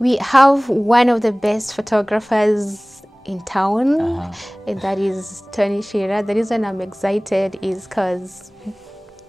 we have one of the best photographers in town, Uh-huh. and that is Tony Chirah. The reason I'm excited is because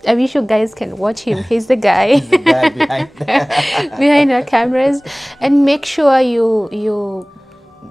I wish you guys can watch him. He's the guy The guy behind behind our cameras, and make sure you you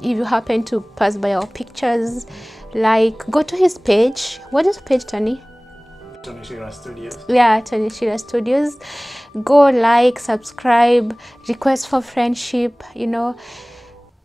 if you happen to pass by our pictures, like go to his page. What is page, Tony? Tony Shira Studios. yeah Tony Shira Studios. Go like subscribe request for friendship you know.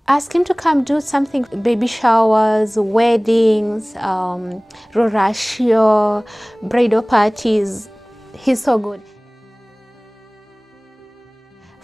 Ask him to come do something baby showers weddings um rorashio bridal parties. He's so good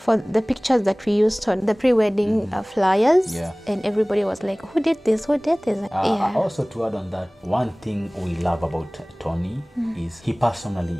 for the pictures that we used on the pre-wedding uh, flyers Yeah. and everybody was like who did this who did this Uh, yeah Also, to add on that, one thing we love about Tony Mm. is he personally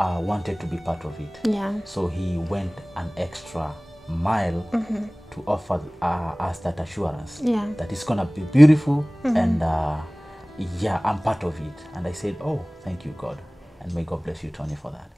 uh, wanted to be part of it. yeah So he went an extra mile to offer uh, us that assurance Mm-hmm. Yeah. Mm-hmm. that it's gonna be beautiful and uh, yeah, I'm part of it. And I said, oh, thank you, God, and may God bless you, Tony, for that.